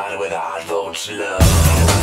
Anybody with a heart votes love.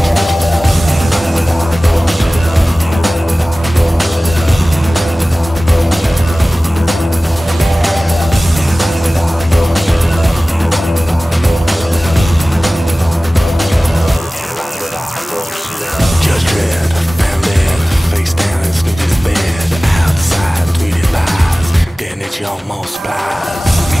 your multipliers.